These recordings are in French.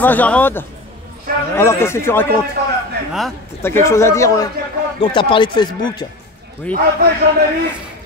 Ça va Jarod Alors qu'est-ce que tu racontes Hein T'as quelque chose à dire ouais Donc t'as parlé de Facebook Oui.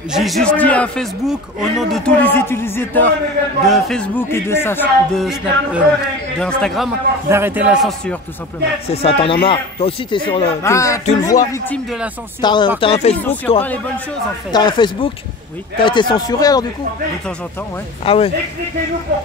J'ai juste dit à Facebook, au nom de tous les utilisateurs de Facebook et de, sa- de Snap- euh, d'Instagram, d'arrêter la censure, tout simplement. C'est ça, t'en as marre. Toi aussi t'es sur le... tu- Bah, tu, le vois victime de la censure. T'as un- Facebook, toi pas les bonnes choses, en fait. T'as un Facebook Oui, T'as été censuré alors du coup de temps en temps, ouais. Ah ouais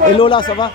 Et Lola ça va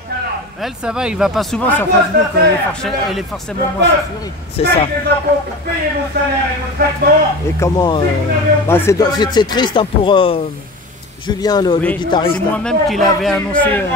Elle, ça va, il va pas souvent sur Facebook, elle est, forcé- elle est forcément moins censurée. C'est ça. Et comment euh, bah, c'est, triste hein, pour euh, Julien le, guitariste. c'est moi-même qui l'avais annoncé euh,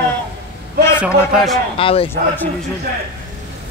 sur ma page. Ah ouais, les jaunes.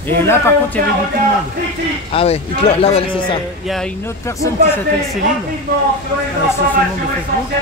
Et là, par contre, il y avait beaucoup de monde. ah ouais, l'a- là voilà, c'est ça. Euh, Il y a une autre personne qui s'appelle Céline, euh, c'est son nom de Facebook,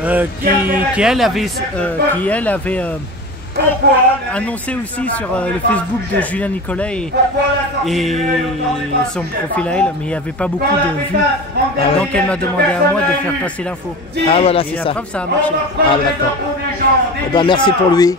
euh, qui, qui, elle avait, euh, qui elle avait euh, annoncé aussi sur euh, le Facebook de Julien Nicolet et, et son profil à elle, mais il n'y avait pas beaucoup de vues. Donc elle m'a demandé à moi de faire passer l'info. Ah voilà, c'est ça. preuve, ça a marché. Ah d'accord. Eh ben merci pour lui.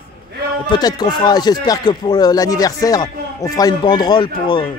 Peut-être qu'on fera, j'espère que pour l'anniversaire, on fera une banderole pour. euh,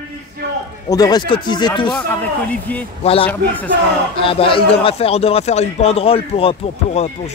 on devrait se cotiser À tous. voir avec Olivier. Voilà. Gerby, ça sera- Ah bah, il devrait faire, on devrait faire une banderole pour pour pour pour, pour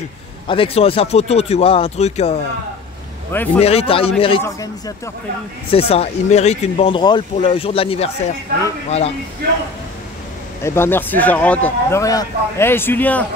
avec son- sa photo, tu vois, un truc. euh, Ouais, Il mérite, hein, il mérite. c'est ça. Il mérite une banderole pour le jour de l'anniversaire. Voilà. Eh ben merci Jarod. De rien. Hé Julien,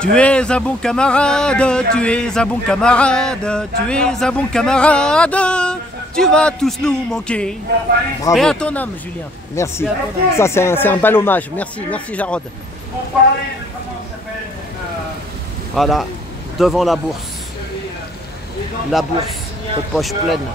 tu es un bon camarade, tu es un bon camarade, tu es un bon camarade, tu vas tous nous manquer. Bravo. Mais à ton âme, Julien. Merci. Ça c'est un, c'est un bel hommage. Merci, merci Jarod. Voilà, devant la bourse. La bourse aux poches pleines.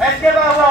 Est-ce qu'elle va avoir